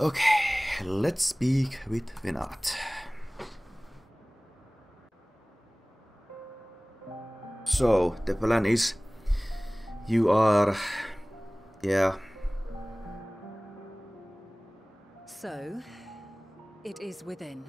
Okay, let's speak with Venat. So, the plan is you are. Yeah. So, it is within.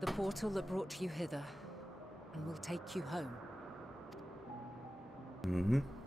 The portal that brought you hither, and will take you home. Mm hmm.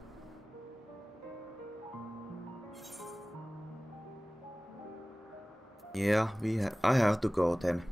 Yeah, we ha I have to go then.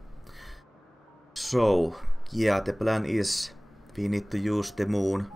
So, yeah, the plan is we need to use the moon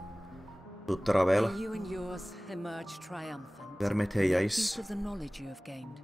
to travel. May you and yours emerge triumphant. Where Medea Keep is. of the knowledge you have gained,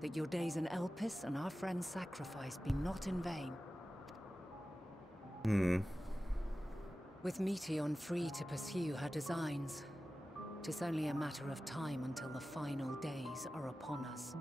that your days in Elpis and our friend's sacrifice be not in vain. Hmm. With Meteion free to pursue her designs, tis only a matter of time until the final days are upon us.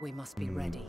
We must be hmm. ready.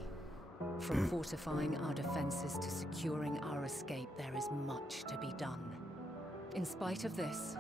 From hmm. fortifying our defenses to securing our escape, there is much to be done. In spite of this,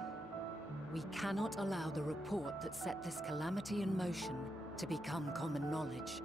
we cannot allow the report that set this calamity in motion to become common knowledge.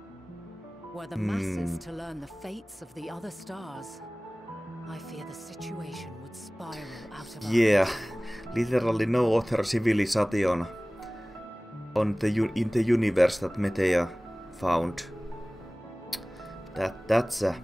Were the masses hmm. to learn the fates of the other stars, I fear the situation would spiral out of Yeah, literally no other civilization on the in the universe that Medea found. That that's a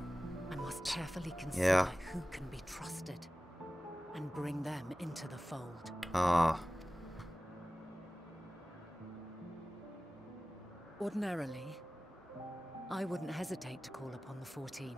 I must carefully consider Yeah. who can be trusted and bring them into the fold. ah Ordinarily, I wouldn't hesitate to call upon the Fourteen.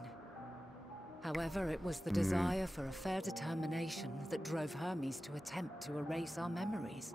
However, it was the desire for a fair determination that drove Hermes to attempt to erase our memories.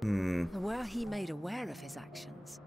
hmm Were he made aware of his actions,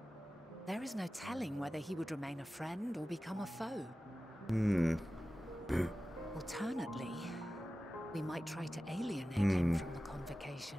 there is no telling whether he would remain a friend or become a foe. hmm Alternately, we might try to alienate him from the convocation.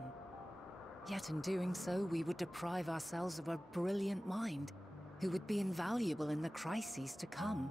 Yet in doing so, we would deprive ourselves of a brilliant mind who would be invaluable in the crises to come.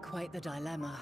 Quite the dilemma.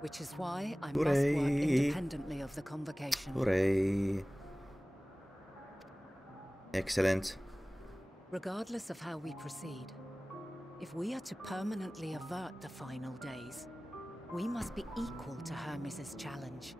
Which is why I must work independently of the convocation. hooray excellent Regardless of how we proceed, if we are to permanently avert the final days, we must be equal to Hermes' challenge.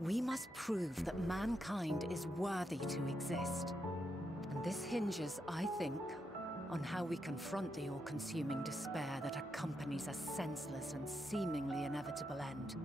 We must prove that mankind is worthy to exist. And this hinges, I think, on how we confront the all-consuming despair that accompanies a senseless and seemingly inevitable end.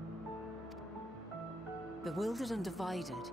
Bewildered and divided,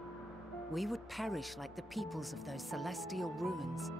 we would perish like the peoples of those celestial ruins.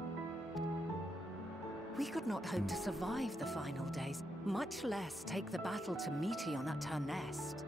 We could not hope to survive the final days, much less take the battle to Meteion at her nest.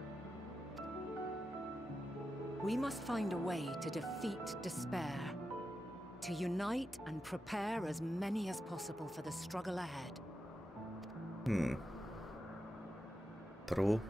We must find a way to defeat despair, to unite and prepare as many as possible for the struggle ahead. hmm true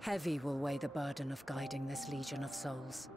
Heavy will weigh the burden of guiding this legion of souls.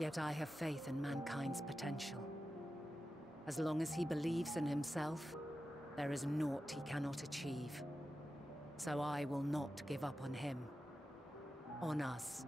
Yet I have faith in mankind's potential. As long as he believes in himself, there is naught he cannot achieve. So I will not give up on him. On us.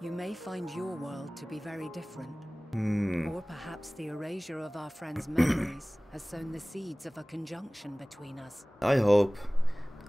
You may find your world to be very different. hmm Or perhaps the erasure of our friends' memories has sown the seeds of a conjunction between us. I hope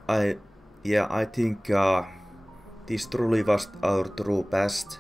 I yeah I think uh, this truly was our true past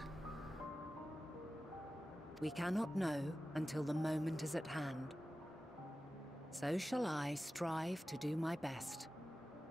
We cannot know until the moment is at hand. So shall I strive to do my best,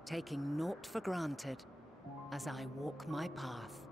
taking naught for granted as I walk my path.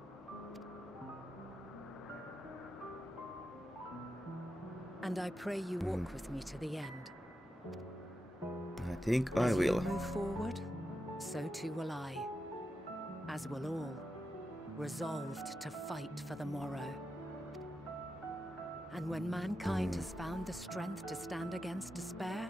And I pray you walk hmm. with me to the end. I think I As will you move forward, so too will I. As will all, resolved to fight for the morrow. And when mankind has found the strength to stand against despair,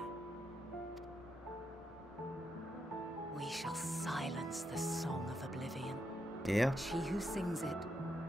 we shall silence the song of oblivion. yeah She who sings it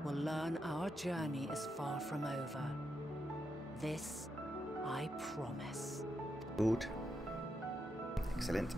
will learn our journey is far from over. This I promise. good excellent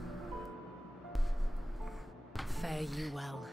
Fare you well,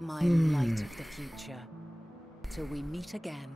my light of the future. till we meet again.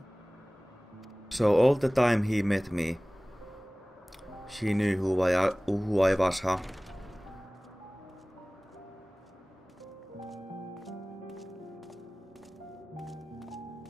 So all the time he met me, she knew who I, who I was, huh?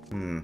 Hmm.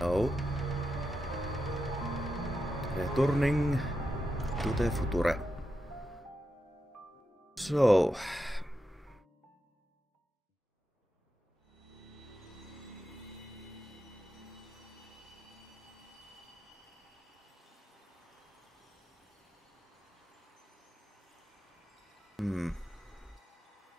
Oh. Returning to the future. So.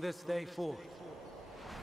From this day forth,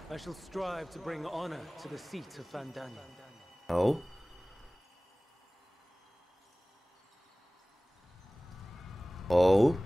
I shall strive to bring honor to the seat of Vandania. Oh. Oh.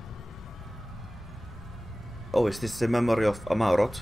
Oh, is this the memory of Amaurot?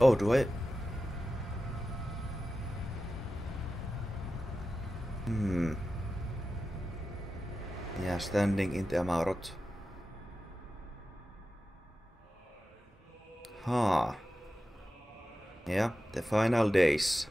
Oh, do I? Hmm. Yeah, standing in the Amaurot. Huh. Yeah, the final days.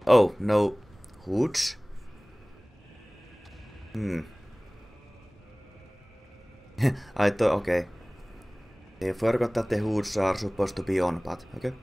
oh, no hoods? Hmm. I thought, okay. They forgot that the hoods are supposed to be on, but okay.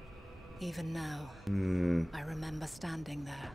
Even now, Hmm. I remember standing there,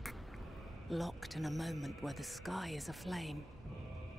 locked in a moment where the sky is aflame.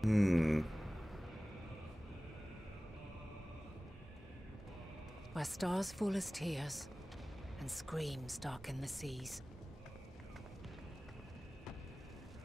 Hmm. Where stars fall as tears, and screams darken the seas.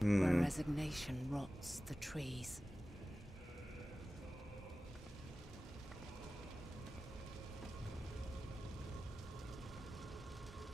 Where Hmm. resignation rots the trees.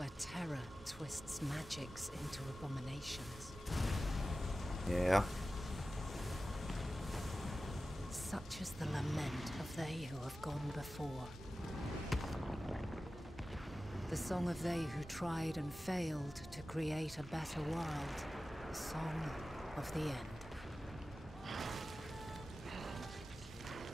Where terror twists magics into abominations. Yeah. Such is the lament of they who have gone before. The song of they who tried and failed to create a better world. The song of the end.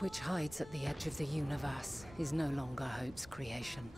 Which hides at the edge of the universe is no longer Hope's creation.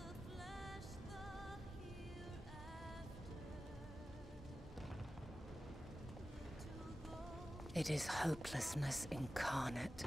It is hopelessness incarnate.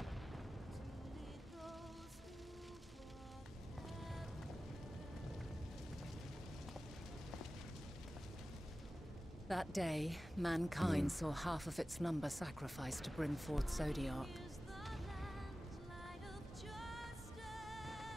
That day, mankind hmm. saw half of its number sacrificed to bring forth Zodiark.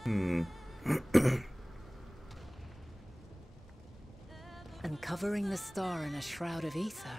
Hmm. And covering the star in a shroud of ether,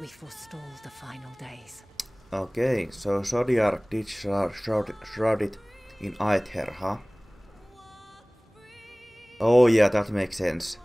we forestalled the final days. Okay, so Zodiark did shroud, shroud, it in Aether, huh? Oh yeah, that makes sense.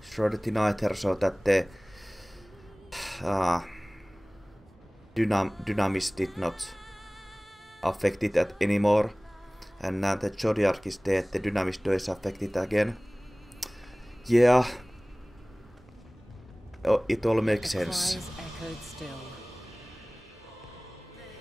Shrouded in Aether so that the uh, dynam dynamis did not affect it at anymore. And now that Zodiark is dead, the dynamis does affect it again. Yeah. Oh, it all makes sense. cries echoed still.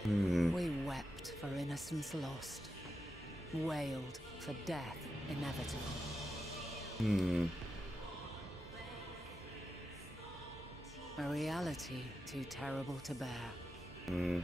Hmm. We wept for innocence lost, wailed for death inevitable. Hmm. A reality too terrible to bear. Hmm.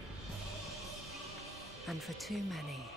And for too many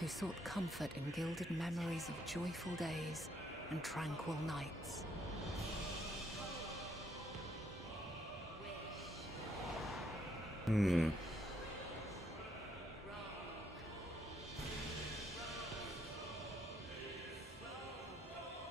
who sought comfort in gilded memories of joyful days and tranquil nights. Hmm.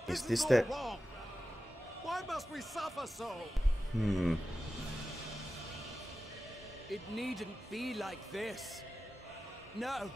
Is this all the... wrong. Why must we suffer so? Hmm. It needn't be like this. No.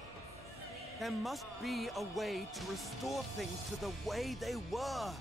There must be a way to restore things to the way they were.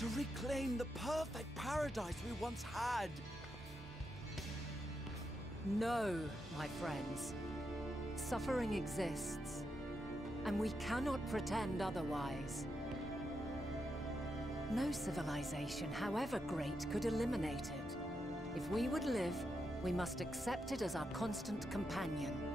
To reclaim the perfect paradise we once had. No, my friends. Suffering exists, and we cannot pretend otherwise. No civilization, however great, could eliminate it. If we would live, we must accept it as our constant companion.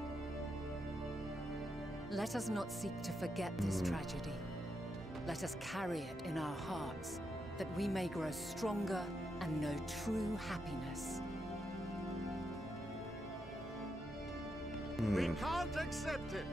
Let us not seek to forget this hmm. tragedy. Let us carry it in our hearts, that we may grow stronger and know true happiness. Hmm. We can't accept it.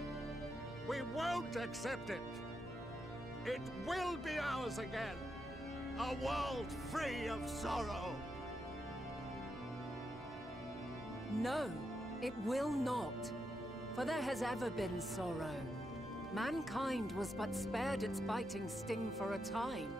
We won't accept it. It will be ours again. A world free of sorrow. No, it will not. For there has ever been sorrow. Mankind was but spared its biting sting for a time.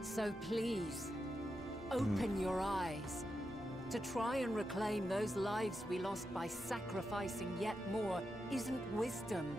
So please, open hmm. your eyes. To try and reclaim those lives we lost by sacrificing yet more isn't wisdom.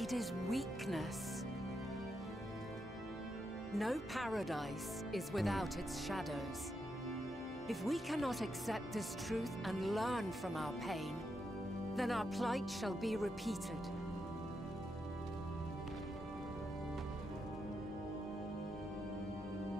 It is weakness. No paradise is without hmm. its shadows. If we cannot accept this truth and learn from our pain, then our plight shall be repeated.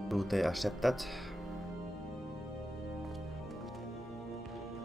Do they accept that?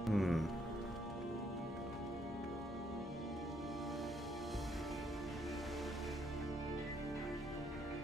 Hmm.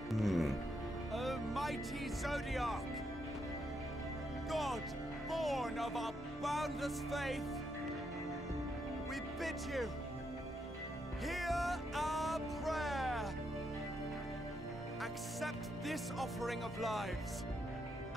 Hmm. O mighty Zodiark! God, born of our boundless faith, we bid you, hear our prayer. Accept this offering of lives,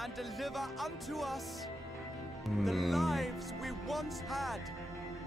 and deliver unto us the hmm. lives we once had.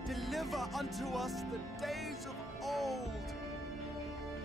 Deliver unto us the days of old.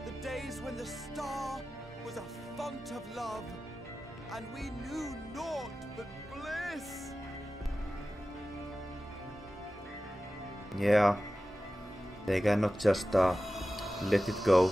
The days when the star was a font of love, and we knew naught but bliss. Yeah. They cannot just uh, let it go.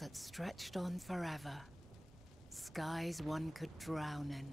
That stretched on forever. Skies one could drown in.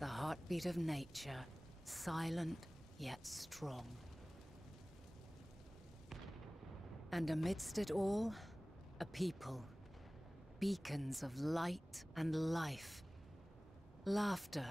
The heartbeat of nature, silent yet strong. And amidst it all, a people. Beacons of light and life. Laughter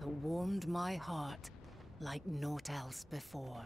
that warmed my heart like naught else before.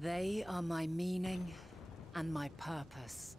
They are my meaning and my purpose.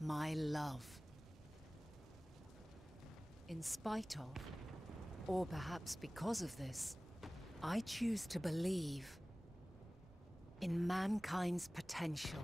My love. In spite of, or perhaps because of this, I choose to believe in mankind's potential,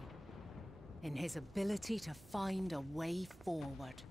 in his ability to find a way forward.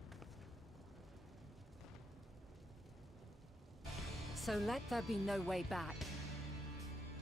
So let there be no way back.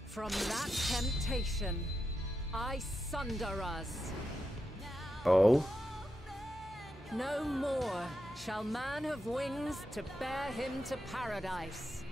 From that temptation, I sunder us. Oh. No more shall man have wings to bear him to paradise.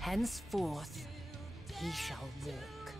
Henceforth, he shall walk.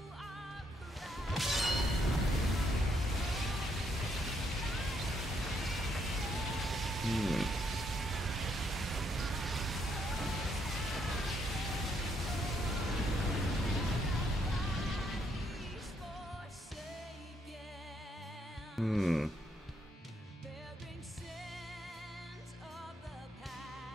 Hmm.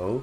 Oh.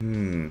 Hmm.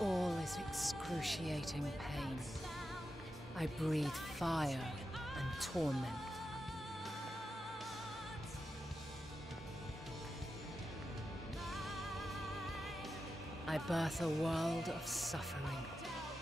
all is excruciating pain. I breathe fire and torment. I birth a world of suffering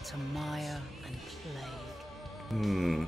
to mire and plague.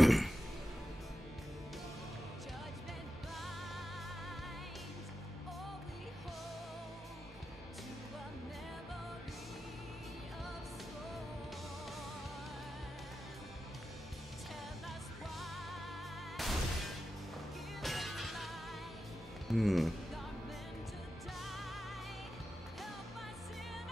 Hmm.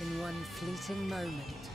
In one fleeting moment,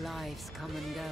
lives come and go,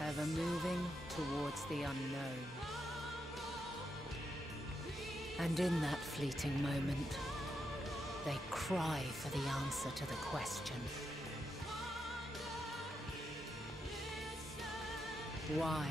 ever moving towards the unknown. And in that fleeting moment, they cry for the answer to the question. Why,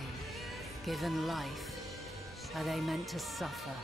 given life, are they meant to suffer,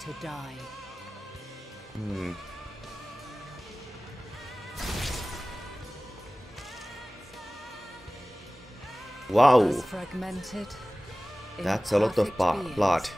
to die? Hmm. Wow, fragmented, that's a lot of blood.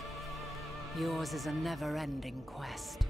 Yours is a never-ending quest.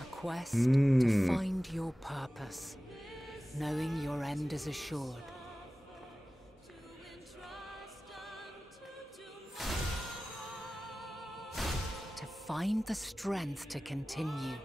A quest to Hmm. find your purpose, knowing your end is assured. Find the strength to continue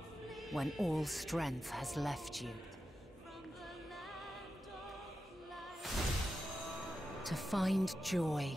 when all strength has left you. To find joy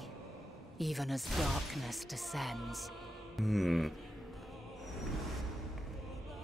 even as darkness descends. Hmm.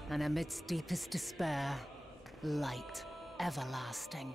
And amidst deepest despair, light everlasting.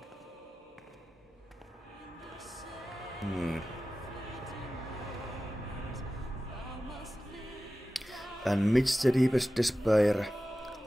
And midst the deepest despair,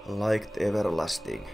light everlasting.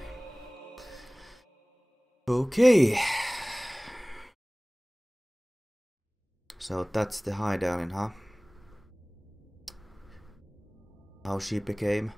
Okay. So that's the Hydaelyn, huh? How she became.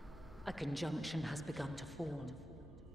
A conjunction has begun to form.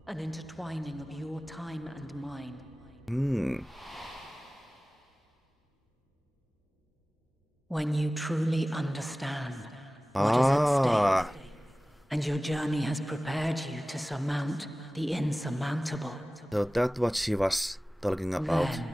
An intertwining of your time and mine. Hmm. When you truly understand what is at stake, Ah. and your journey has prepared you to surmount the insurmountable, So that's what she was talking about. then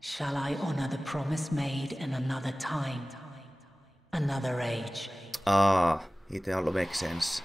shall I honor the promise made in another time, another age. Ah, it all makes sense.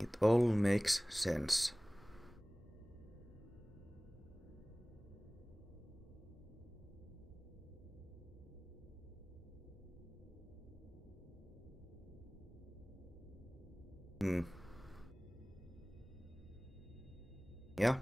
It all makes sense. Hmm. Yeah.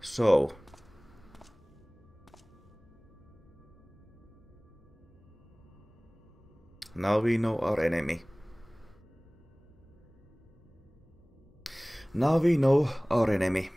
So, Now we know our enemy. Now we know our enemy.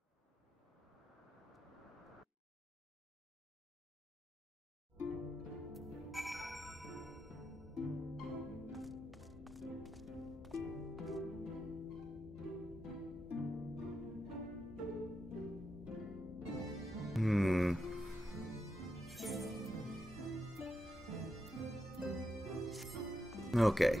Okay.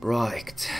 Right.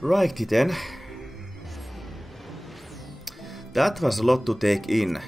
Righty then. That was a lot to take in.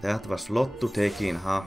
That was a lot to take in, huh?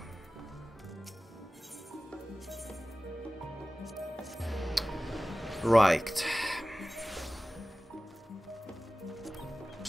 Right.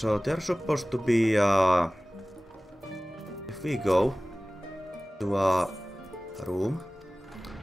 So they're supposed to be uh if we go to a room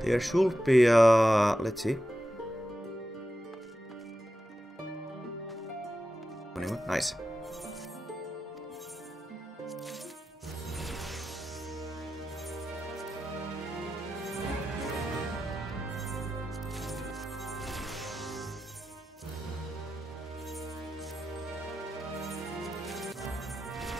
there should be uh let's see. Nice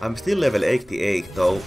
I'm still level 88 though.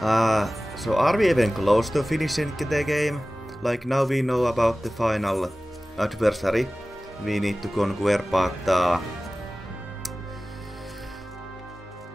Uh, so are we even close to finishing the game? Like now we know about the final adversary we need to conquer, but uh,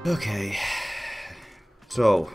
okay. So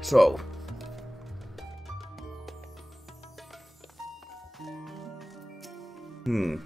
so hmm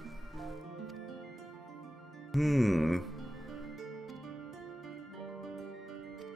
hmm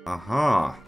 Aha.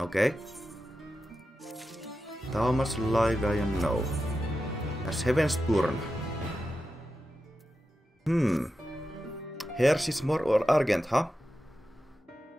Okay. How Thomas Live I know. As Heaven's Burn. Hmm. Hers is more or Argent, huh?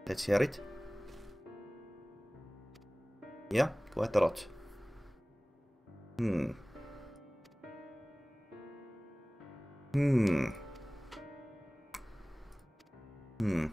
Let's hear it. Yeah, quite a lot. Hmm. Hmm. Hmm.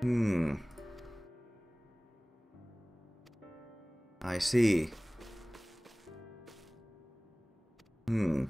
Hmm. I see. Hmm.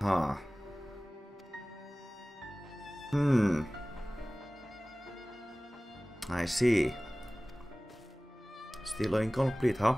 Huh. Hmm. I see. Still incomplete, huh?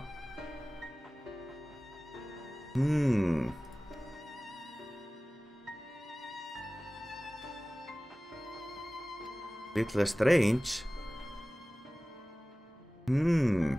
Hmm. Little strange. Hmm.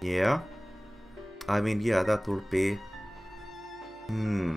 Yeah. I mean, yeah, that would be... Hmm.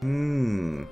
Hmm.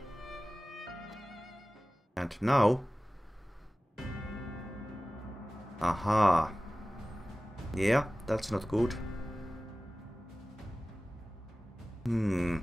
And now... Aha. Yeah, that's not good. Hmm.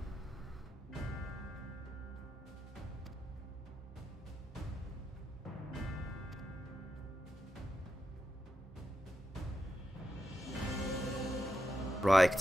Right.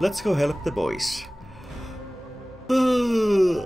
Let's go help the boys. hmm.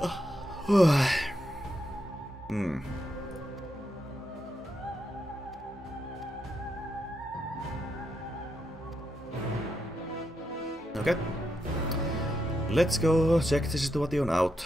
Okay. Let's go check the situation out.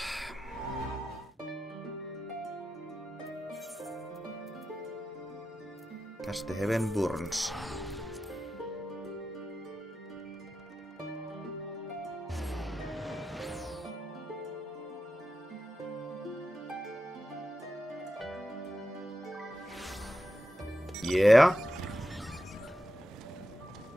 As the heaven burns.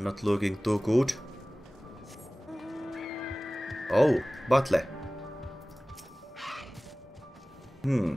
Not looking too good. Oh, Butler. Hmm.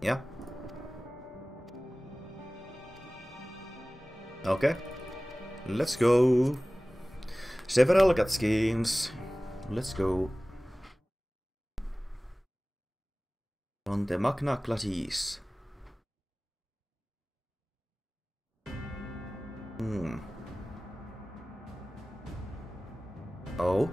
Yeah. Okay. Let's go. Several cut schemes. Let's go. On the Magna Glacis.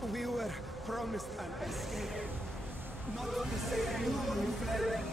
We were promised an escape. Not the same you who fled.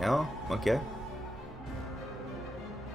Yeah, hmm. okay.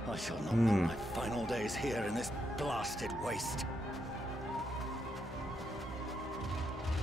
I shall not end hmm. my final days here in this blasted waste.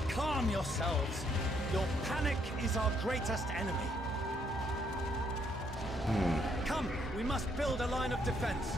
Calm yourselves. Your panic is our greatest enemy. Hmm. Come, we must build a line of defense.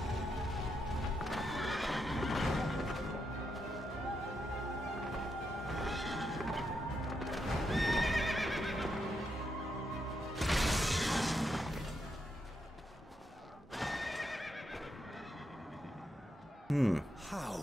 Hmm. How?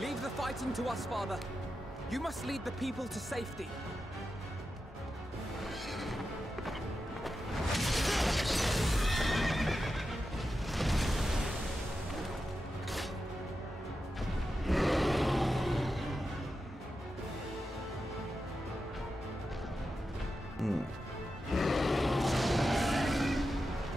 Leave the fighting to us, Father. You must lead the people to safety.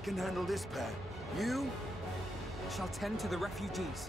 I can handle this pair. You shall tend to the refugees.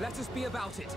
Let us be about it.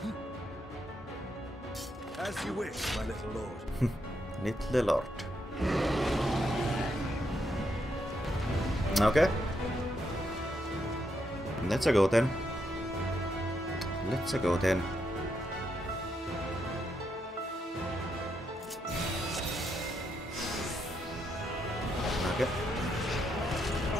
Hmm. As you wish, my little lord. Little Lord. Okay. Let's go then. Let's go then.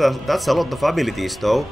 A, that's a lot of abilities though.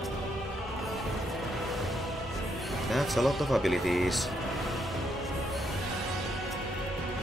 That's a lot of abilities.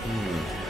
Hmm.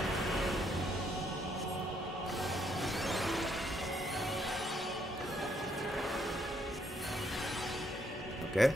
Okay.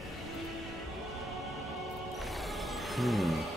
Hmm.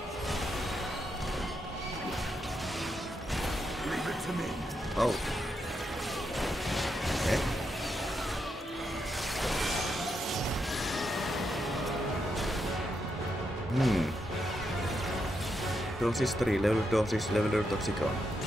3, level dosis, level Toxikon.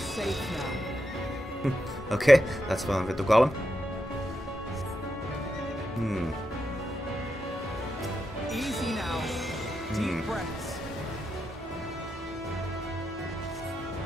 Safe now. Okay, that's one way to calm. Hmm. Easy now. Deep breaths.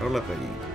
Rolleplaying. Hmm.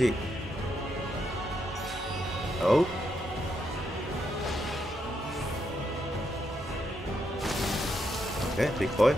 Oh. Okay, big boy.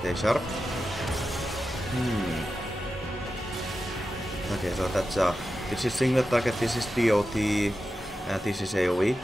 Stay sharp. Hmm. Okay, so that's uh this is single target, this is DOT, and this is AoE.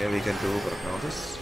Okay, we can do prognosis.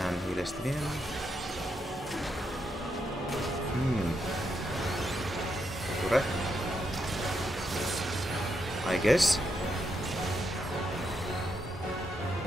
And Hilestinian. Hmm. Correct. I guess.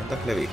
Pentaclevi.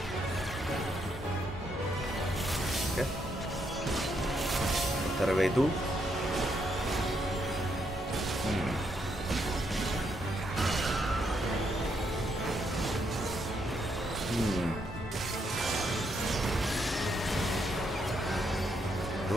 Okay. Terve tu. Hmm.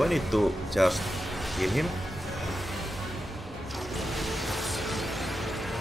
I need to just kill him?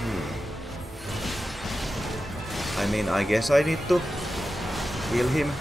Hmm. I mean, I guess I need to kill him.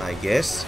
I guess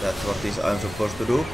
that's what this I'm supposed to do.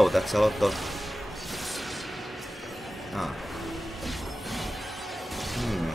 Wow, that's a lot of... Ah. Hmm.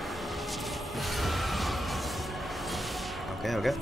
Okay, okay.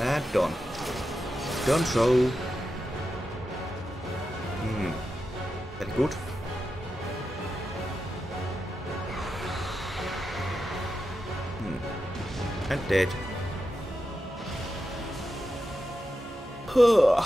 And done. Done so. Hmm. Very good. And dead.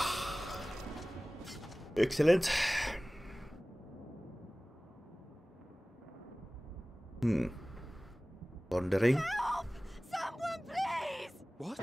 Excellent. Hmm. Wondering. Someone, please! What?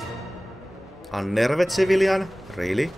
Unnerved civilian? Really?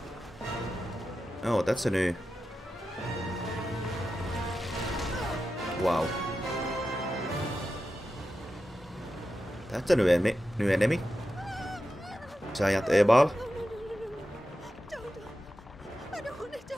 Oh, that's a new. Wow. That's a new, ene new enemy. Giant Ebal. Don't. I don't want to die.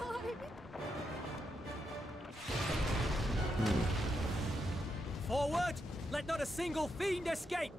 Forward! Let not a single fiend escape!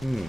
Hmm.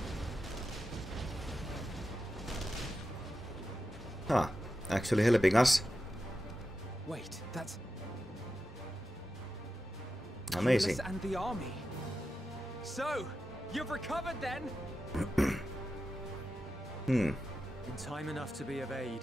Huh. Actually helping us. Wait, that's Amazing. And the army. So, you've recovered then? Hmm. In time enough to be of aid.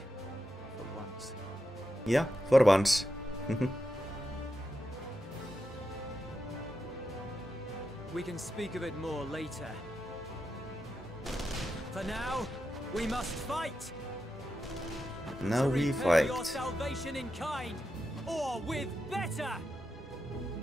For once. Yeah, for once. We can speak of it more later. For now, we must fight! now we fight. your salvation in kind, or with better!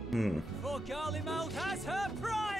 Hmm. For Garlemald has her pride!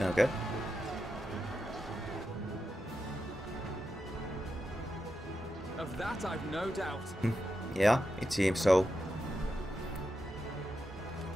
Okay. of that I've no doubt. Yeah, it seems so.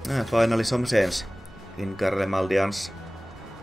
Ah, finally some sense in Garlemaldians.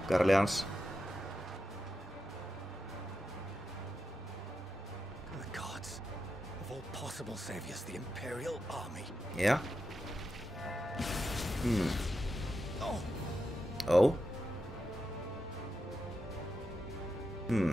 Garleans. The gods. Of all possible saviors, the Imperial Army. Yeah. Hmm. Oh, Oh. Hmm.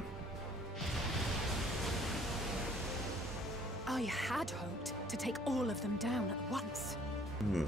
I had hoped to take all of them down at once. Hmm.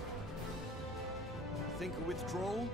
Think a withdrawal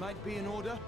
might be in order?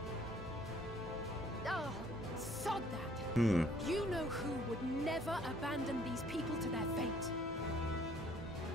Oh, sod that. Hmm. You know who would never abandon these people to their fate.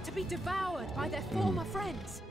To be devoured by their former friends.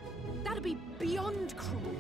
That'd be beyond cruel.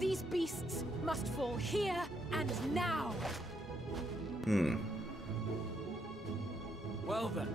These beasts must fall here and now. Hmm. Well then,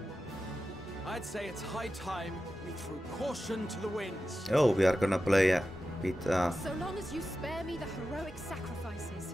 I'd say it's high time we threw caution to the winds. Oh, we are gonna play a bit. Uh, So long as you spare me the heroic sacrifices.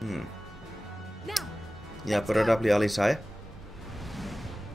hmm. Now, Yeah, let's go. probably Alisaie.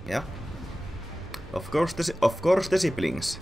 Yeah. Of course the of course the siblings.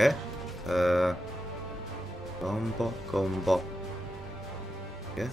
Okay. Uh. Combo, combo. Okay.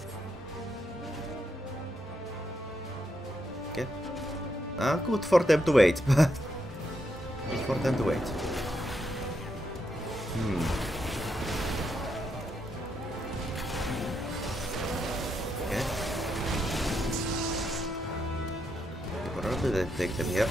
Okay. Ah, good for them to wait. good for them to wait. Hmm. Okay. Probably they take them here.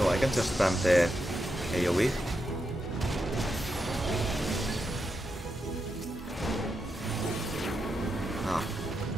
Oh, I can just spam the AoE. Ah,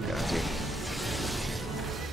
gotcha.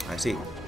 I see.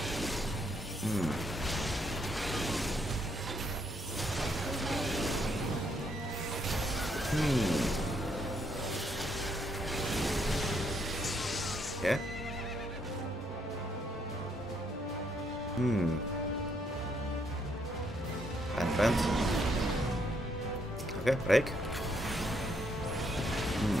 Hmm.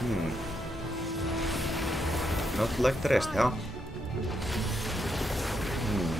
Hmm. Not like the rest, huh? Hmm.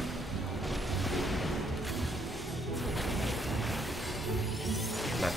Black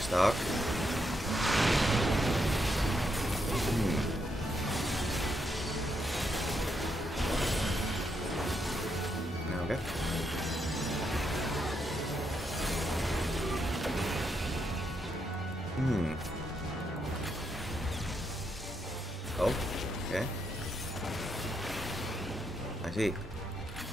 Hmm.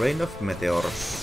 Rain of meteors.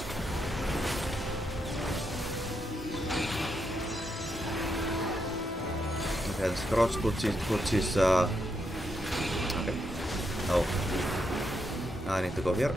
Scrooge puts his, puts his uh... Okay. Oh. I need to go here.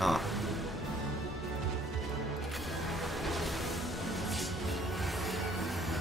Ah.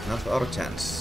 Not our chance.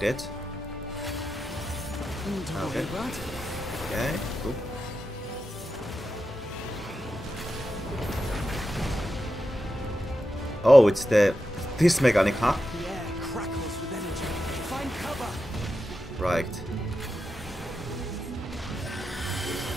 Death. Okay. Okay, cool. Oh, it's the this mechanic, huh? The crackles with energy. Find cover. Right.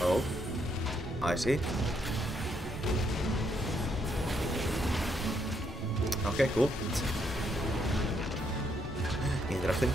Oh. I see. Okay, cool. Interesting.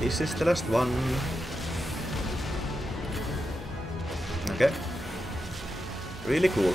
This is the last one. Okay. Really cool.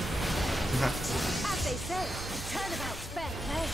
As they say, turnabout's fair play.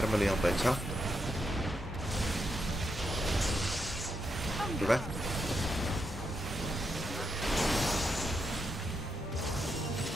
Normally on pensa. Hyvä.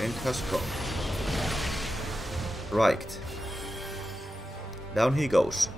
End has gone. Right. Down he goes.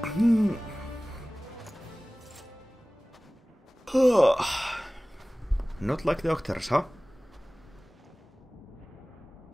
Hmm. Not like the Octars, huh?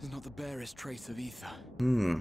There's not the barest trace of ether. Hmm.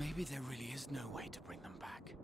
Maybe there really is no way to bring them back.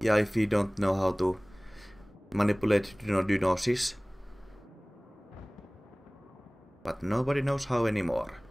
Yeah, if you don't know how to manipulate Dynognosis. But nobody knows how anymore.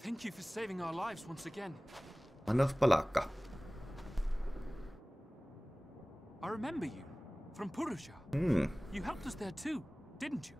Thank you for saving our lives once again. Man of Palaka. I remember you. From Purusha. Hmm. You helped us there too, didn't you?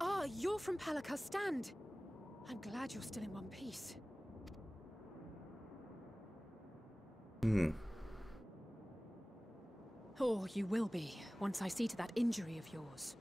Ah, you're from Palaka's stand. I'm glad you're still in one piece. Hmm. Or you will be, once I see to that injury of yours.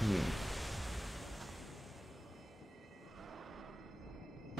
Hmm.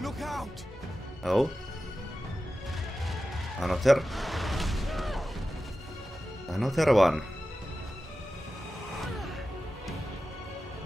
Look out! Oh. Another. Another one.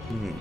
Hmm.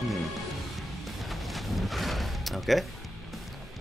Hmm. Okay.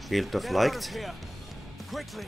Field of light. Quickly.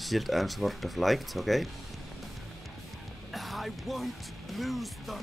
Shield and Sword of Light, okay. I won't lose them.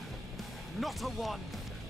Not a one.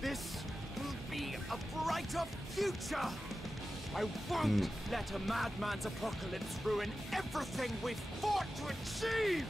This will be a brighter future. I won't let a madman's apocalypse ruin everything we've fought to achieve.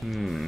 Hmm.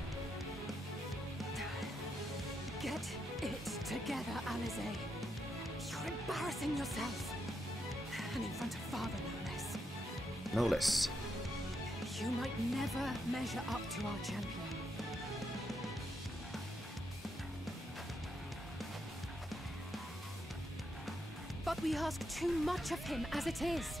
Ask too much of him as it is.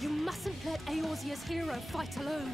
You mustn't let Eorzea's hero fight alone.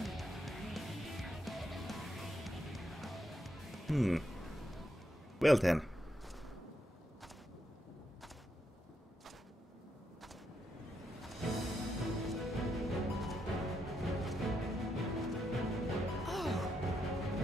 Hmm. Well then.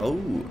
Oh.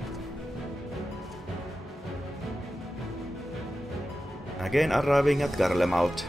Again arriving at Garlemald.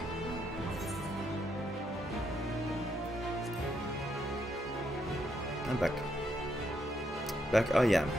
Back I am.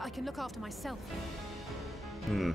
I can look after myself. Hmm.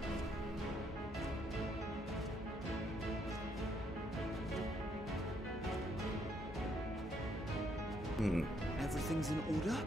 Hmm. Everything's in order?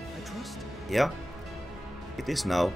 I trust? Yeah. It is now.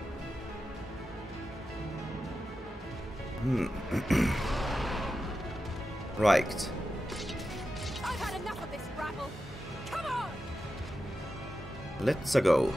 Hmm. right. Let's go. Over.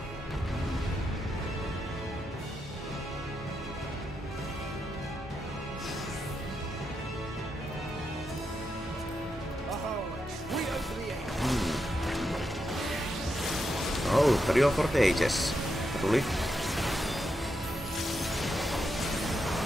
Oh, Trio for the Ages. Tuli.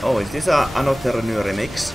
Oh, is this a, another new remix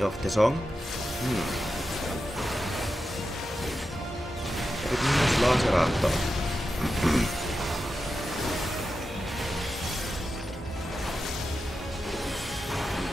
of the song? Hmm. Eritin myös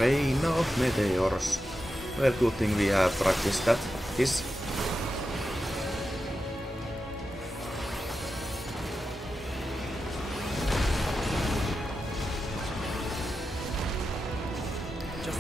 Rain of Meteors. Well, good thing we have practiced that. This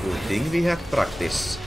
Good thing we had practice.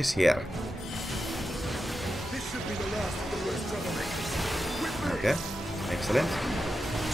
With me! Okay, excellent.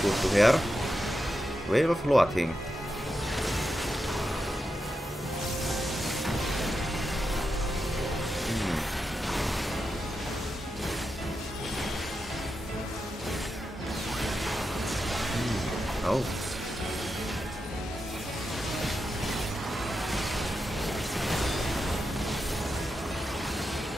Good to hear. Wave of Loathing.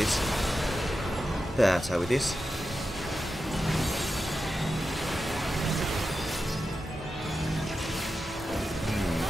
Is. That's how it is. Hmm.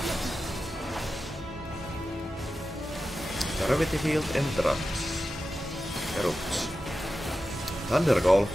Gravity field entrance. Erupts. Thundergall.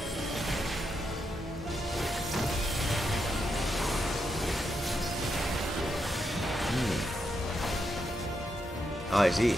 I see.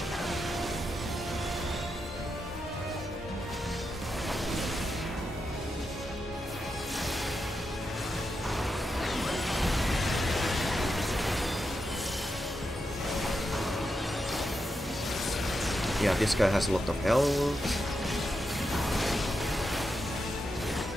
this guy has a lot of health.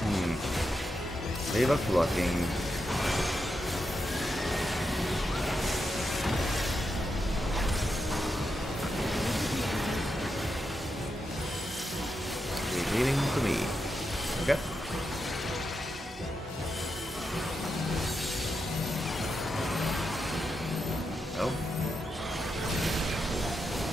Hmm. a blocking.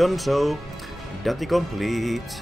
Done so. Dati complete.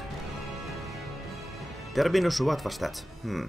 Terminus, what was that? Hmm.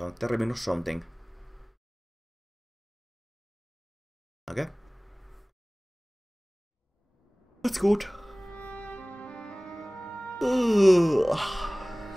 So, terminus something. Okay. That's good. Ugh.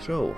So.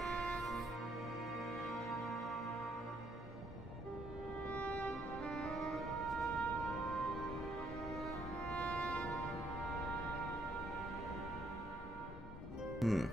Hmm.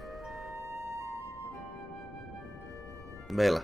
Well,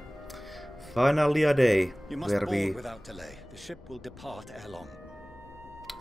finally a day You where we without delay. The ship will depart ere long.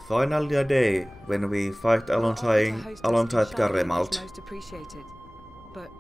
finally a day when we fight alongside alongside Garlemald. Most appreciated. But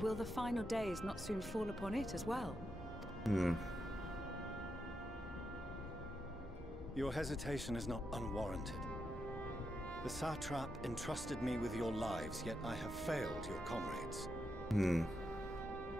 will the final days not soon fall upon it as well? Hmm. Your hesitation is not unwarranted. The satrap entrusted me with your lives, yet I have failed your comrades. Hmm.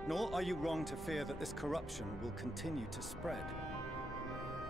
Nor are you wrong to fear that this corruption will continue to spread.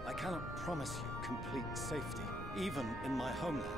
I cannot promise you complete safety, even in my homeland.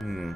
Hmm.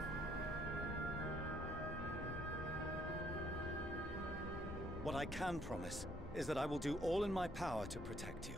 What I can promise is that I will do all in my power to protect you.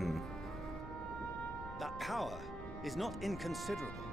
Hmm. That power is not inconsiderable.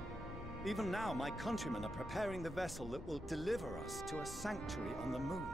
Even now, my countrymen are preparing the vessel that will deliver us to a sanctuary on the moon.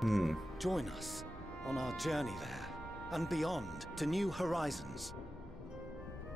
Hmm. Join us on our journey there, and beyond, to new horizons.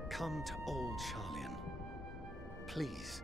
Come to Old Sharlayan. Please.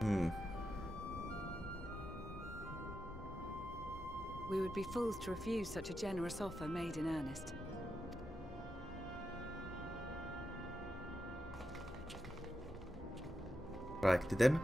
Hmm. We would be fools to refuse such a generous offer made in earnest. Righty then.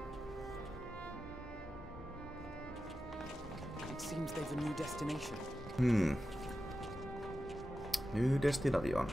It seems they've a new destination. Hmm. New destination.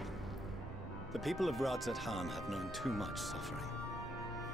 The people of Radz-at-Han have known too much suffering.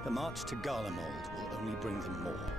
The march to Garlemald will only bring them more,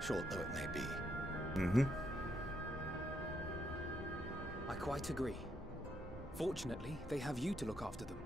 short though it may be. Mm-hmm. I quite agree. Fortunately, they have you to look after them.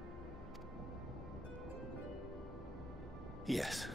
Yes.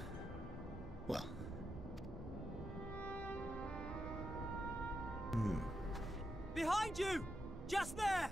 Well, Hmm. Behind you! Just there!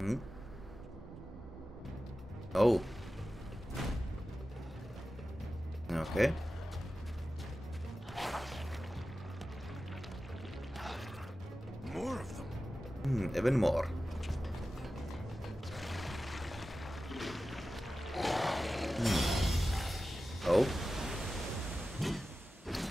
Hmm. Oh. Okay. Even more. Hmm. Oh.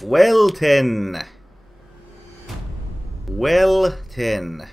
Well then. Well then.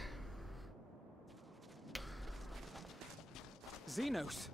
Zenos!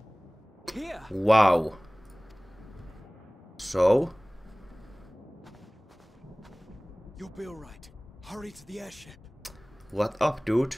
Here! Wow. So, You'll be alright. Hurry to the airship. what up, dude?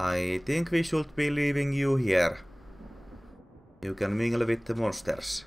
I think we should be leaving you here. You can mingle with the monsters.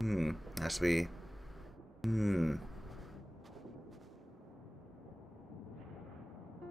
Hmm, as we... Hmm.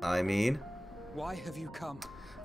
I mean... Why have you come?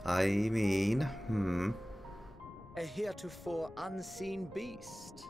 I mean... Hmm. A heretofore unseen beast.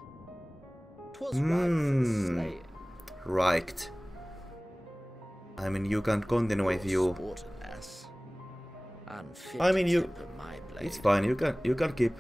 'Twas ripe for the Hmm. slaying. Right. I mean, you can continue if you... Sport, alas. Unfit I mean, you... my blade. It's fine, you can, you can keep...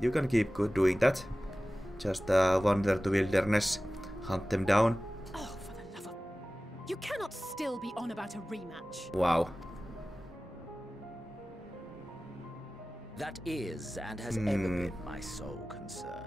You can keep good doing that. Just uh, wander to wilderness, hunt them down. Oh, for the love of... You cannot still be on about a rematch. Wow. That is and has ever Hmm. been my sole concern.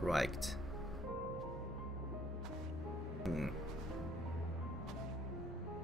Right. Hmm.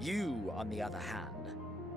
You, on the other hand,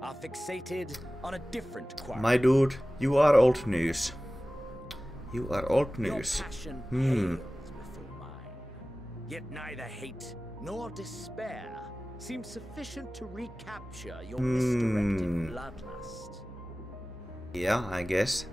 are fixated on a different quarrel. My dude, you are old news. You are old news. Hmm. pales before mine. Yet neither hate nor despair seem sufficient to recapture your misdirected Hmm. bloodlust. Yeah, I guess.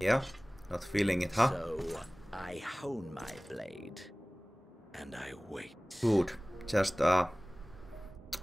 Yeah, not feeling it, huh? So I hone my blade and I wait. Good. Just uh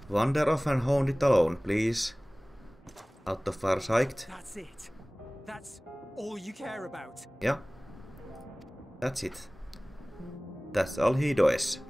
wander off and hone it alone, please. Out of our sight. That's it. That's all you care about. Yeah. That's it. That's all he does.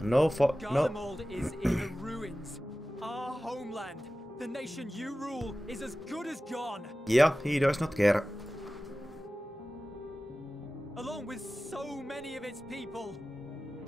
No fo- no. Garlemald is in the ruins. Our homeland, the nation you rule, is as good as gone. Yeah, he does not care. along with so many of its people.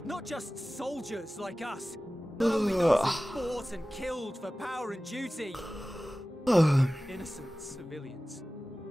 Not just soldiers like us. Only those who fought and killed for power and duty. Innocent civilians.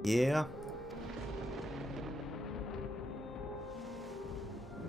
yeah.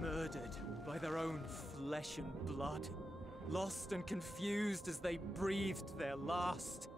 Murdered by their own flesh and blood. Lost and confused as they breathed their last.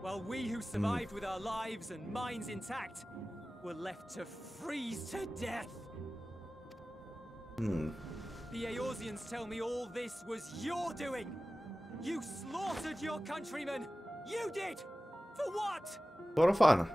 While we who survived with our lives and minds intact were left to freeze to death. Hmm. The Eorzeans tell me all this was your doing! You slaughtered your countrymen! You did! For what? For a fun.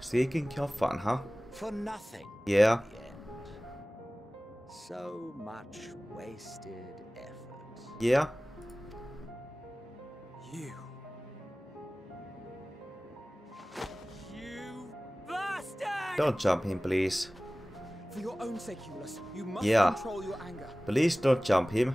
Seeking your fun, huh? For nothing. Yeah. In the end. So much wasted effort. Yeah. You. You bastard! Don't jump him, please. For your own sake, Jullus, you must Yeah. control your anger. Please don't jump him.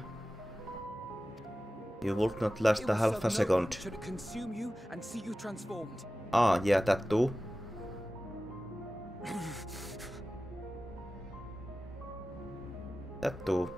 You would not last a half a second. Should it consume you and see you transformed? Ah, yeah, that too. that too.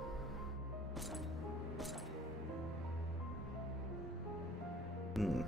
Hmm.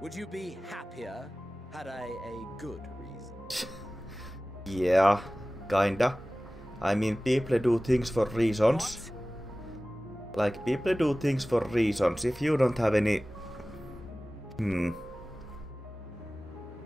Would you be happier had I a good reason? Yeah, kinda. I mean, people do things for reasons. Like, people do things for reasons. If you don't have any... Hmm.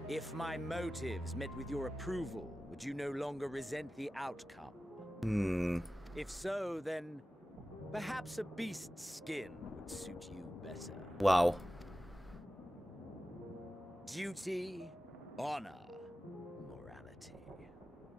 If my motives met with your approval, would you no longer resent the outcome? Hmm. If so, then perhaps a beast's skin would suit you better. Wow. Duty, honor, morality.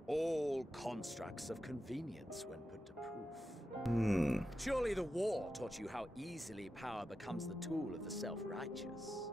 All constructs of convenience when put to proof. Hmm. Surely the war taught you how easily power becomes the tool of the self-righteous.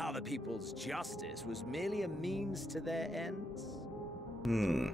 How the people's justice was merely a means to their ends. Hmm.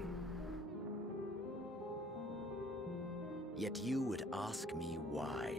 Yet you would ask me why.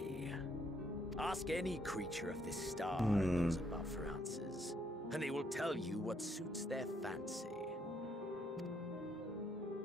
Ask any creature of this star Hmm. and those above for answers, and they will tell you what suits their fancy.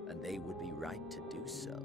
And they would be right to do so.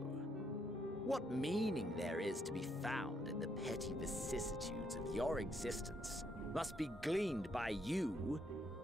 What meaning there is to be found in the petty vicissitudes of your existence must be gleaned by you,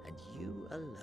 and you alone.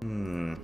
Hmm.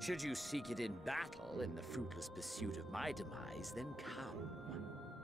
Should you seek it in battle in the fruitless pursuit of my demise, then come.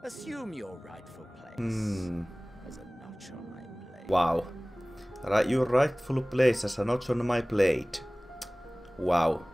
Assume your rightful place. Hmm. as a notch on my blade. Wow. Right, your rightful place as a notch on my blade. Wow.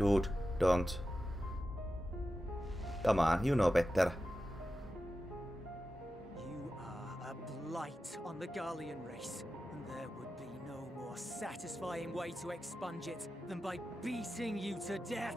Dude, don't. Come on, you know better. You are a blight on the Garlean race, and there would be no more satisfying way to expunge it than by beating you to death.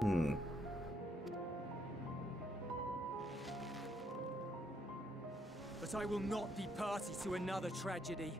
Hmm. But I will not be party to another tragedy.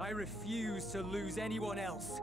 I refuse to lose anyone else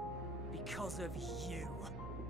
because of you.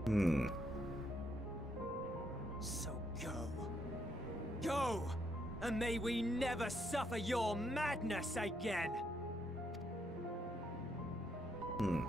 Hmm. So go. Go! And may we never suffer your madness again! Hmm.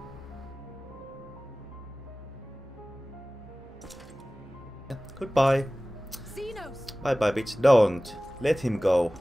Yeah, goodbye. Zenos! Bye bye, bitch. Don't. Let him go.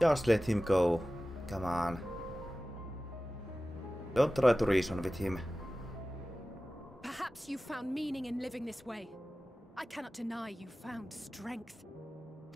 Just let him go. Come on. Don't try to reason with him. Perhaps you found meaning in living this way. I cannot deny you found strength.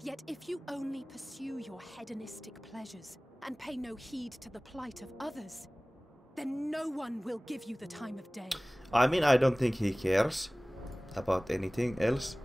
Yet if you only pursue your hedonistic pleasures and pay no heed to the plight of others, then no one will give you the time of day. I mean, I don't think he cares about anything else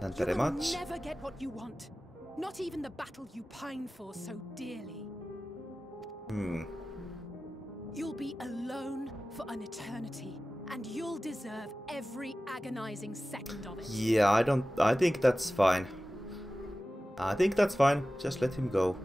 than You very much. never get what you want. Not even the battle you pine for so dearly. Hmm. You'll be alone for an eternity, and you'll deserve every agonizing second of it. Yeah, I don't. I think that's fine. I think that's fine. Just let him go.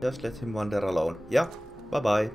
Just let him wander alone. Yeah. Bye bye.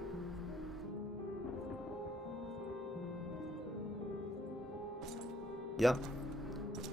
Yeah.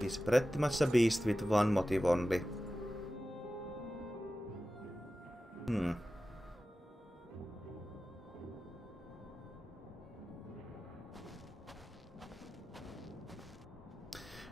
He's pretty much a beast with one motive only. Hmm.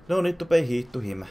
No need to pay heed to him.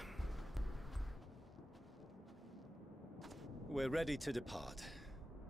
We're ready to depart.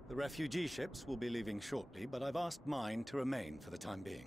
The refugee ships will be leaving shortly, but I've asked mine to remain for the time being.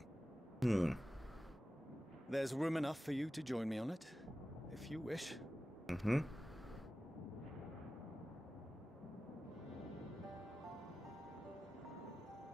Hmm. There's room enough for you to join me on it, if you wish. Mm-hmm.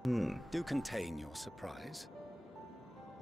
Hmm. Do contain your surprise.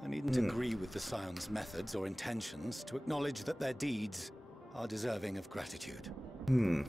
I needn't Hmm. agree with the Scion's methods or intentions to acknowledge that their deeds are deserving of gratitude. Hmm.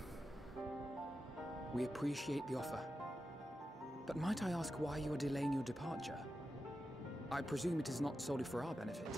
We appreciate the offer. But might I ask why you are delaying your departure? I presume it is not solely for our benefit.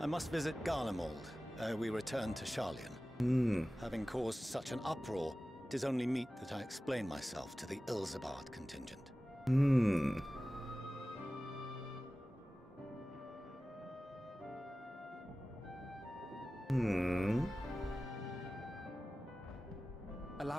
I must visit Garlemald ere we return to Sharlayan. Hmm. Having caused such an uproar, it is only meet that I explain myself to the Ilsabard contingent. Hmm.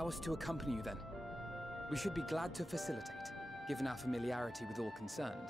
Allow us to accompany you then. We should be glad to facilitate, given our familiarity with all concerned.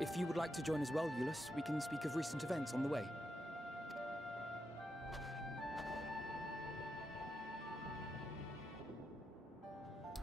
If you would like to join as well, Jullus, we can speak of recent events on the way.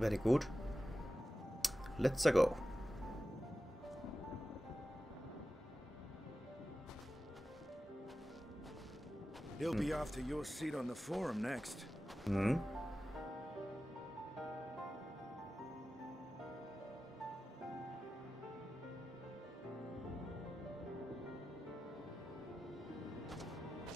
Very good. Let's go. He'll be after your seat on the forum next. Hmm. Hmm.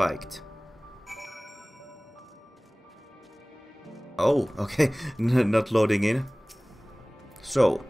Right. Oh, okay. Not loading in. So.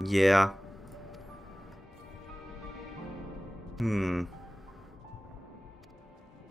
Yeah. Hmm.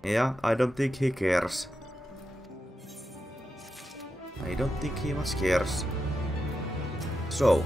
Yeah, I don't think he cares. I don't think he much cares. So.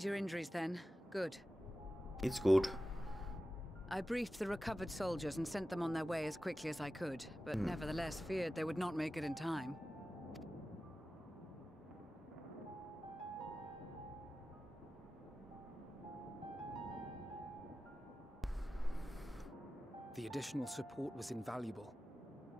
Major injuries then. Good. It's good. I briefed the recovered soldiers and sent them on their way as quickly as I could, but Hmm. nevertheless feared they would not make it in time. The additional support was invaluable.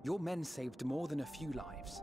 Your men saved more than a few lives.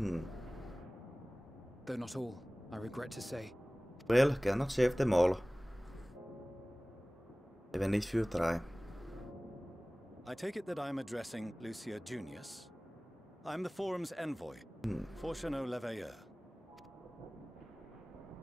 Hmm. Though not all, I regret to say. Well, cannot save them all. Even if you try. I take it that I'm addressing Lucia Junius. I'm the Forum's envoy, Hmm. Fourchenault Leveilleur.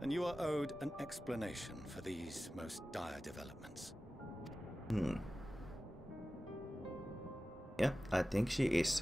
And you are owed an explanation for these most dire developments. Hmm. Yeah, I think she is.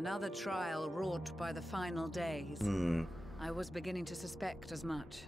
Another trial wrought by the final days. Hmm. I was beginning to suspect as much.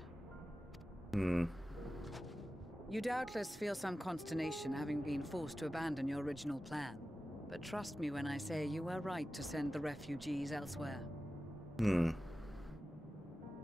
Hmm. You doubtless feel some consternation having been forced to abandon your original plan. But trust me when I say you were right to send the refugees elsewhere. Hmm.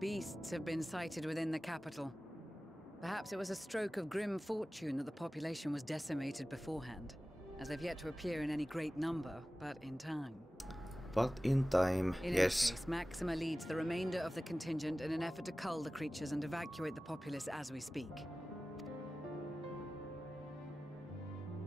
Beasts have been sighted within the capital. Perhaps it was a stroke of grim fortune that the population was decimated beforehand, as they've yet to appear in any great number, but in time. But in time, In yes. any case, Maxima leads the remainder of the contingent in an effort to cull the creatures and evacuate the populace as we speak.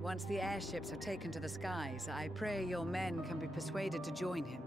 Once the airships are taken to the skies, I pray your men can be persuaded to join him.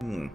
Hmm.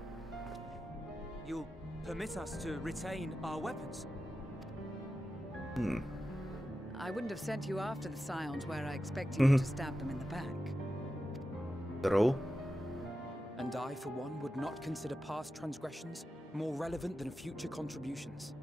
You'll permit us to retain our weapons? Hmm. I wouldn't have sent you after the Scions where I expected you to stab them in the back. True. And I, for one, would not consider past transgressions more relevant than future contributions.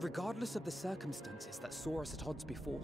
Regardless of the circumstances that saw us at odds before,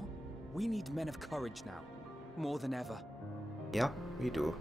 we need men of courage now, more than ever. Yeah, we do.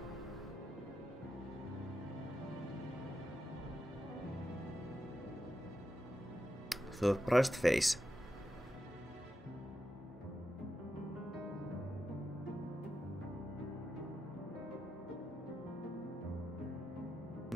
Surprised face.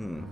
Hmm.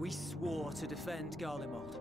We swore to defend Garlemald,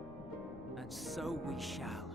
and so we shall.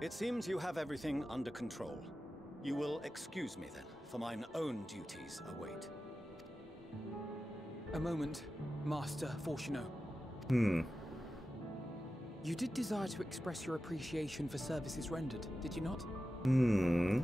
It seems you have everything under control. You will excuse me then, for mine own duties await. A moment, Master Fourchenault. Hmm. You did desire to express your appreciation for services rendered, did you not? Hmm.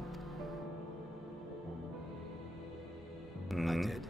I Hmm. did.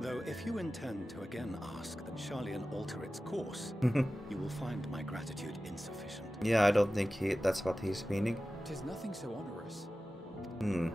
Though if you intend to again ask that Sharlayan alter its course, you will find my gratitude insufficient. Yeah, I don't think he that's what he's meaning. Tis nothing so onerous. Hmm.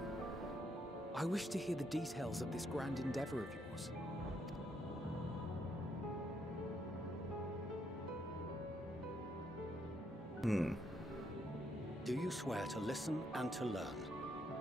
I wish to hear the details of this grand endeavor of yours. Hmm. Do you swear to listen and to learn,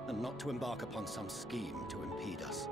and not to embark upon some scheme to impede us?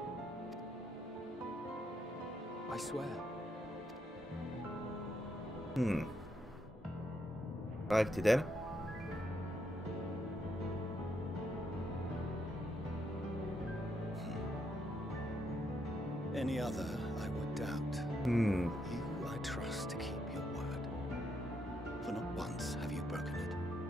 I swear. Hmm. Righty then.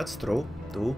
That's true, too.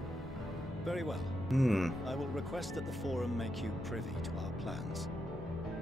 Very well. Hmm. I will request that the Forum make you privy to our plans.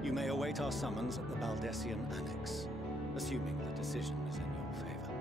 You may await our summons at the Baldesion Annex, assuming the decision is in your favor.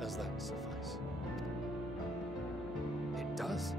Does that suffice? It does.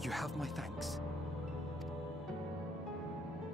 You have my thanks.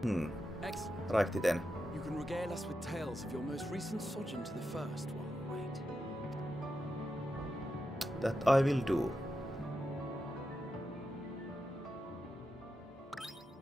Hmm. Excellent. Righty then. You can regale us with tales of your most recent sojourn to the First while we wait. That I will do.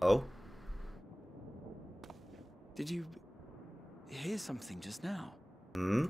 Oh? Did you hear something just now? Hmm?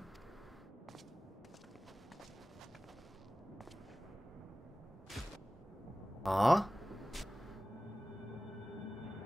Ah?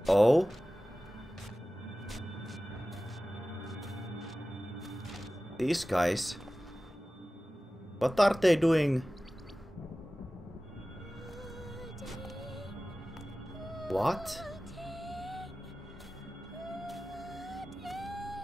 Oh. These guys. What are they doing? What?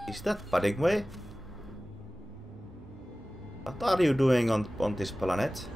Is that Puddingway? What are you doing on, on this planet?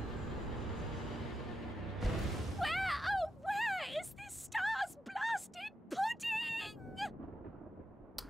Where, oh, where is this star's blasted pudding?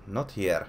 Not here.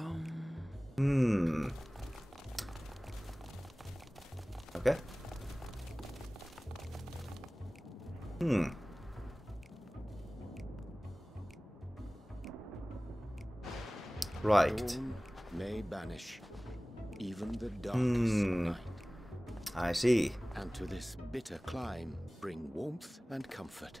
See. and to this bitter clime bring warmth and comfort.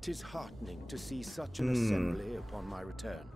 Tis heartening to see such an Hmm. assembly upon my return.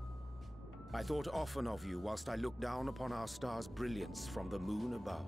I thought often of you whilst I looked down upon our star's brilliance from the moon above.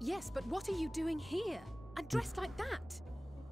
Yes, but what are you doing here? And dressed like that?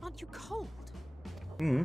Aren't you cold? Hmm.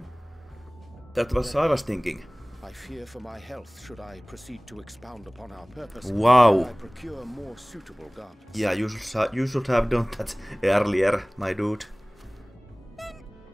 That was I was thinking. I fear for my health should I proceed to expound upon our purpose. Wow. I procure more suitable garments. Yeah, you should you should have done that earlier, my dude.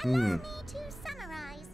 Hmm. To summarize,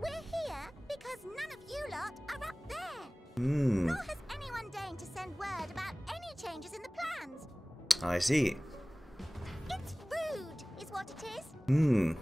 we're here because none of you lot are up there. Hmm. Nor has anyone deigned to send word about any changes in the plans. I see. It's rude, is what it is. Hmm.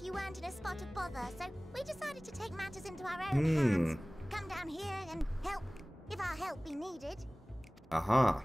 If you weren't in a spot of bother, so we decided to take matters into our own Hmm. hands. Come down here and help, if our help be needed. Aha.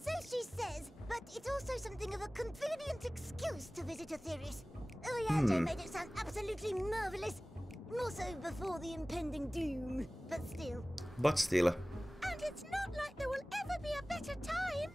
So she says, but it's also something of a convenient excuse to visit Etheirys. Urianger Hmm. made it sound absolutely marvelous. More so before the impending doom, but still. But still. And it's not like there will ever be a better time.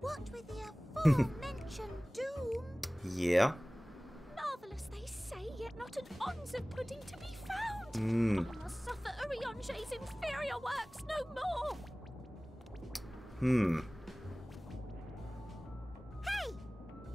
What with the aforementioned doom? Yeah. Marvelous, they say, yet not an ounce of pudding to be found. Hmm. I must suffer Urianger's inferior works no more. Hmm. Hey!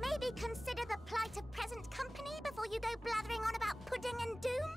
Maybe consider the plight of present company before you go blathering on about pudding and doom?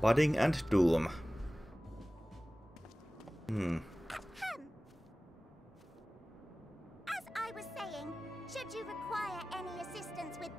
Pudding and Doom. Hmm. As I was saying, should you require any assistance with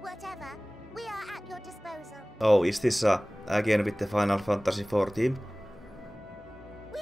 whatever, we are at your disposal. Oh, is this uh, again with the Final Fantasy IV team?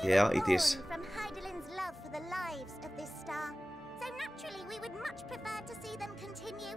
Yeah, it is. From Hydaelyn's love for the lives of this star. So naturally, we would much prefer to see them continue.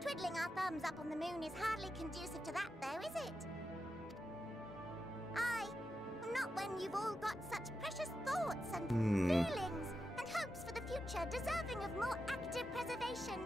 Twiddling our thumbs up on the moon is hardly conducive to that, though, is it? Aye, not when you've all got such precious thoughts and Hmm. feelings and hopes for the future deserving of more active preservation.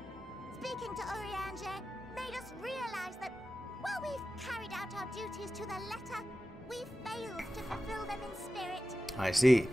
Speaking to Urianger made us realize that while we've carried out our duties to the letter, we've failed to fulfill them in spirit. I see.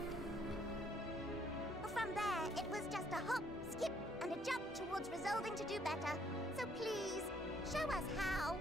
From there, it was just a hop, skip, and a jump towards resolving to do better. So please, show us how.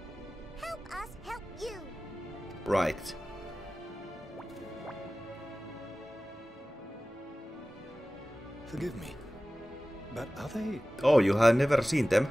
Help us help you. Right. Forgive me, but are they Oh, you have never seen them?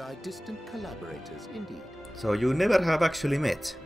Thy distant collaborators, indeed. So you never have actually met?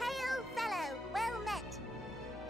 Hail, fellow, well met.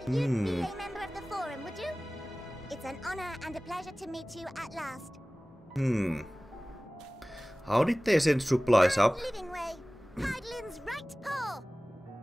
Hmm. You'd be a member of the forum, would you? It's an honor and a pleasure to meet you at last. Hmm. How did they send supplies up? Living way, Hydaelyn's right paw.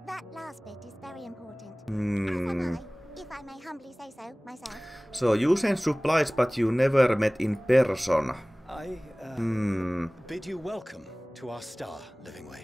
That last bit is very important. Hmm. If I may humbly say so myself. So you sent supplies but you never met in person. I Hmm. bid you welcome to our star, Livingway.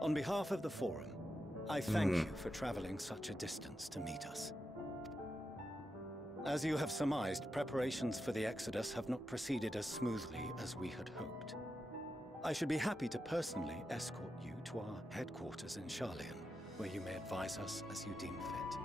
On behalf of the Forum, I thank Hmm. you for traveling such a distance to meet us. As you have surmised, preparations for the Exodus have not proceeded as smoothly as we had hoped. I should be happy to personally escort you to our headquarters in Sharlayan, where you may advise us as you deem fit.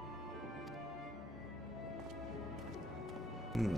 Hmm.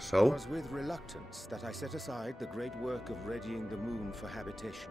It was with reluctance that I set aside the great work of readying the moon for habitation.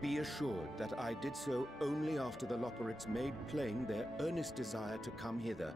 Be assured that I did so only after the Loporrits made plain their earnest desire to come hither,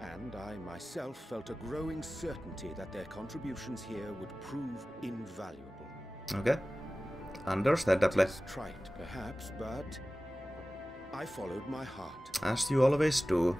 and I myself felt a growing certainty that their contributions here would prove invaluable. Okay. Understandably. Trite, perhaps, but I followed my heart. As you always do.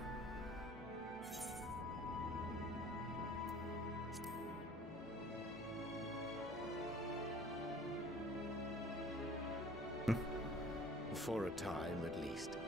For a time, at least.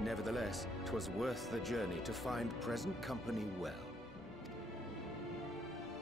Nevertheless, 'twas worth the journey to find present company well.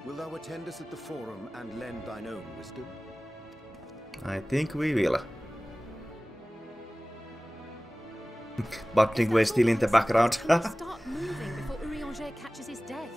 Will thou attend us at the Forum and lend thine own wisdom? I think we will. Buddingway still in the background. start moving before Urianger catches his death.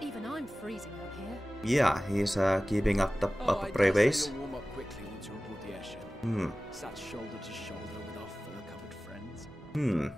Even I'm freezing out here. yeah, he's uh, keeping up the Oh, quickly once you're aboard the airship. Hmm. Sat shoulder to shoulder with our fur-covered friends. Hmm.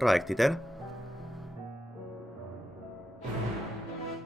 Right then.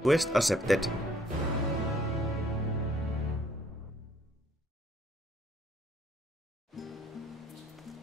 Quest accepted.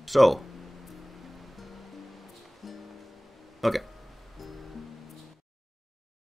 So. Okay.